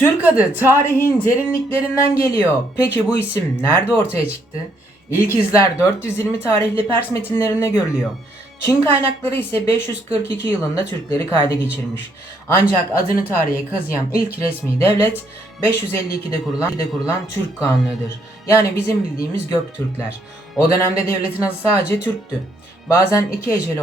Türk adı tarihin derinliklerinden geliyor. Peki bu isim nerede ortaya çıktı? İlk izler 420 tarihli Pers metinlerinde görülüyor. Çin kaynakları ise 542 yılında Türkleri kayda geçirmiş. Ancak adını tarihe kazıyan ilk resmi devlet 552'de kurulan, de kurulan Türk Kanlığı'dır. Yani bizim bildiğimiz Göktürkler. O dönemde devletin adı sadece Türk'tü. Bazen iki eceli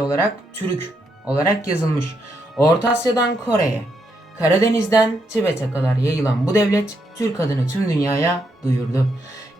olarak Türk olarak yazılmış. Orta Asya'dan Kore'ye, Karadeniz'den Tibet'e kadar yayılan bu devlet Türk adını tüm dünyaya duyurdu.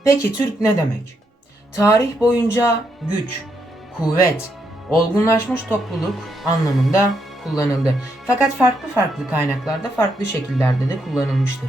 Peki Türk ne demek? Tarih boyunca güç, kuvvet, olgunlaşmış topluluk anlamında kullanıldı. Fakat farklı farklı kaynaklarda farklı şekillerde de kullanılmıştır.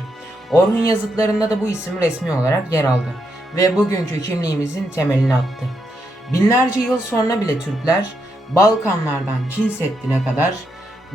Orhun yazıtlarında da bu isim resmi olarak yer aldı ve bugünkü kimliğimizin temelini attı. Binlerce yıl sonra bile Türkler Balkanlardan Çin Seddi'ne kadar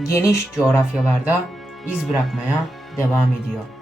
geniş coğrafyalarda iz bırakmaya devam ediyor.